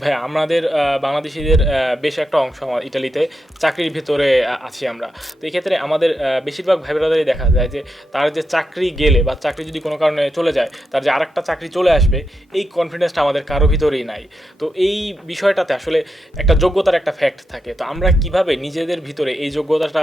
ভাই আমাদের বাংলাদেশিদের বেশ একটা অংশ আমার ইটালিতে চাকরির ভিতরে আছি আমরা। তো এই ক্ষেত্রে আমাদের বেশিরভাগ ভাই ব্রাদারই দেখা যায় যে, তার যে চাকরি গেলে বা চাকরি যদি কোনো কারণে চলে যায়, তার যে আরেকটা চাকরি চলে আসবে, এই কনফিডেন্সটা আমাদের কারও ভিতরেই নাই। তো এই বিষয়টাতে আসলে একটা যোগ্যতার একটা ফ্যাক্ট থাকে। তো আমরা কীভাবে নিজেদের ভিতরে এই যোগ্যতাটা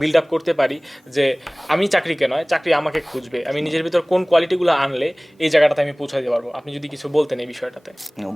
বিল্ড আপ করতে পারি যে, আমি চাকরিকে নয়, চাকরি আমাকে খুঁজবে, আমি নিজের ভিতর কোন কোয়ালিটিগুলো আনলে, এই জায়গাটাতে আমি পৌঁছাতে পারব? আপনি যদি কিছু বলতেন এই বিষয়টাতে।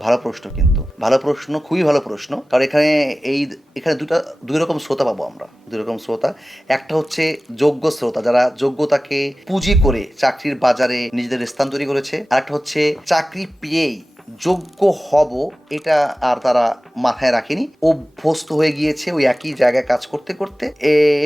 ভালো প্রশ্ন কিন্তু। ভালো প্রশ্ন, খুবই ভালো প্রশ্ন। কারণ এখানে এই, এখানে দুটা, দুই রকম শ্রোতা পাবো আমরা, দুই রকম শ্রোতা। একটা হচ্ছে যোগ্য শ্রোতা, যারা যোগ্যতাকে পুঁজি করে চাকরির বাজারে নিজেদের স্থান তৈরি করেছে। আর একটা হচ্ছে চাকরি পেয়েই যোগ্য হব, এটা আর তারা মাথায় রাখেনি। অভ্যস্ত হয়ে গিয়েছে ওই একই জায়গায় কাজ করতে করতে।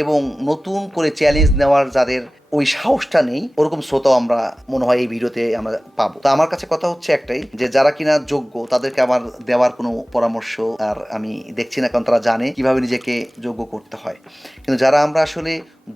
এবং নতুন করে চ্যালেঞ্জ নেওয়ার যাদের ওই সাহসটা নেই, ওরকম শ্রোতাও আমরা মনে হয় এই ভিডিওতে আমরা পাবো। তো আমার কাছে কথা হচ্ছে একটাই, যে যারা কিনা যোগ্য, তাদেরকে আমার দেওয়ার কোনো পরামর্শ আর আমি দেখছি না, কারণ তারা জানে কীভাবে নিজেকে যোগ্য করতে হয়। কিন্তু যারা আমরা আসলে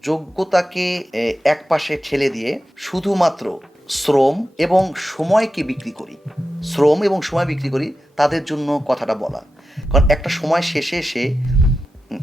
যোগ্যতাকে এক পাশে ঠেলে দিয়ে শুধুমাত্র শ্রম এবং সময়কে বিক্রি করি। শ্রম এবং সময় বিক্রি করি তাদের জন্য কথাটা বলা। কারণ একটা সময় শেষে এসে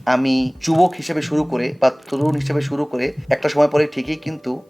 আমি যুবক হিসেবে শুরু করে বা তরুণ হিসেবে শুরু করে একটা সময় পরে ঠিকই কিন্তু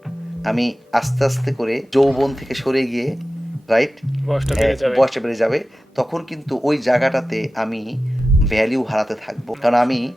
আমি আস্তে আস্তে করে যৌবন থেকে সরে গিয়ে রাইট বয়সটা বেড়ে যাবে। বেড়ে যাবে। তখন কিন্তু ওই জায়গাটাতে আমি ভ্যালিউ হারাতে থাকব। কারণ আমি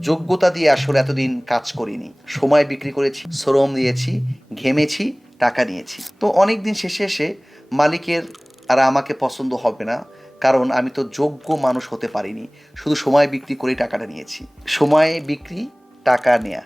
যোগ্যতা দিয়ে আসলে এতদিন কাজ করিনি। সময় বিক্রি করেছি শ্রম দিয়েছি ঘেমেছি টাকা নিয়েছি। তো অনেক দিন শেষে এসে মালিকের আর আমাকে পছন্দ হবে না কারণ আমি তো যোগ্য মানুষ হতে পারিনি। শুধু সময় বিক্রি করেই টাকাটা নিয়েছি। সময় বিক্রি টাকা নেয়া।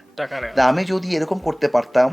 আমি যদি এরকম করতে পারতাম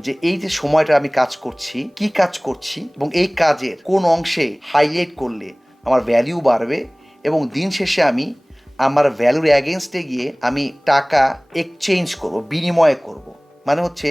যে এই যে সময়টা আমি কাজ করছি কি কাজ করছি এবং এই কাজের কোন অংশে হাইলাইট করলে আমার ভ্যালিউ বাড়বে এবং দিন শেষে আমি আমার ভ্যালুর অ্যাগেনস্টে গিয়ে আমি টাকা এক্সচেঞ্জ করব বিনিময় করব। মানে হচ্ছে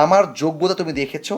আমার যোগ্যতা তুমি দেখেছ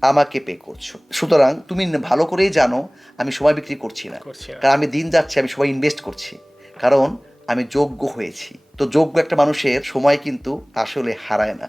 আমাকে পে করছ। সুতরাং তুমি ভালো করেই জানো আমি সময় বিক্রি করছি না। কারণ আমি দিন যাচ্ছে আমি সময় ইনভেস্ট করছি। কারণ আমি যোগ্য হয়েছি। তো যোগ্য একটা মানুষের সময় কিন্তু আসলে হারায় না।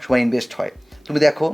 সময় ইনভেস্ট হয়। তুমি দেখো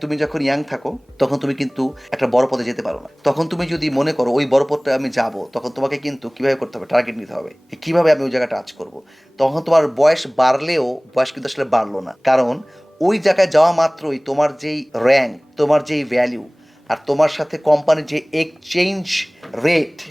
তুমি যখন ইয়াং থাকো তখন তুমি কিন্তু একটা বড় পদে যেতে পারো না। তখন তুমি যদি মনে করো ওই বড় পদটা আমি যাব তখন তোমাকে কিন্তু কীভাবে করতে হবে? টার্গেট নিতে হবে। কীভাবে আমি ওই জায়গাটা টাচ করব? তখন তোমার বয়স বাড়লেও বয়স কিন্তু আসলে বাড়লো না। কারণ ওই জায়গায় যাওয়া মাত্রই তোমার যেই র্যাঙ্ক তোমার যেই ভ্যালু আর তোমার সাথে কোম্পানির যে এক্সচেঞ্জ রেট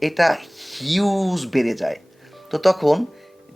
এটা হিউজ বেড়ে যায়। তো তখন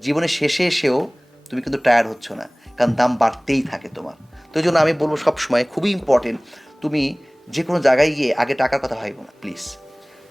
জীবনের শেষে এসেও তুমি কিন্তু টায়ার্ড হচ্ছ না কারণ দাম বাড়তেই থাকে তোমার। তো জন্য আমি বলব সবসময় খুবই ইম্পর্টেন্ট তুমি যে কোনো জায়গায় গিয়ে আগে টাকার কথা ভাইবো না প্লিজ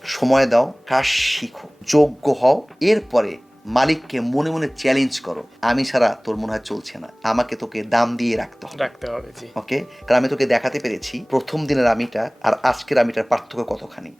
সময় দাও কাজ শিখো যোগ্য হও এরপরে মালিককে মনে মনে চ্যালেঞ্জ করো। আমি ছাড়া তোর মনে হয় চলছে না। আমাকে তোকে দাম দিয়ে রাখতে হবে। রাখতে হবে জি। ওকে? কারণ আমি তোকে দেখাতে পেরেছি প্রথম দিনের আমিটা আর আজকের আমিটার পার্থক্য কতখানি।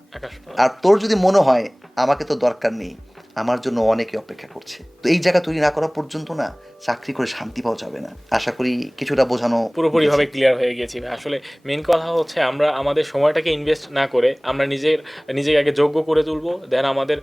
আর তোর যদি মনে হয় আমাকে তো দরকার নেই। আমার জন্য অনেকে অপেক্ষা করছে। তো এই জায়গা তৈরি না করা পর্যন্ত না চাকরি করে শান্তি পাওয়া যাবে না। আশা করি কিছুটা বোঝানো পুরোপুরিভাবে ক্লিয়ার হয়ে গেছি আসলে মেন কথা হচ্ছে আমরা আমাদের সময়টাকে ইনভেস্ট না করে আমরা নিজের নিজেকে আগে যোগ্য করে তুলবো দেন আমাদের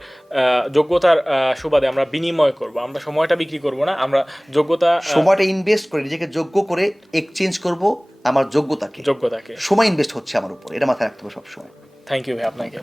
যোগ্যতার সুবাদে আমরা বিনিময় করব। আমরা সময়টা বিক্রি করব না আমরা যোগ্যতা সময়টা ইনভেস্ট করে নিজেকে যোগ্য করে এক্সচেঞ্জ করব আমার যোগ্যতাকে। যোগ্যতাকে। সময় ইনভেস্ট হচ্ছে আমার উপর। এটা মাথায় রাখতে হবে সবসময়। থ্যাংক ইউ ভাই আপনাকে।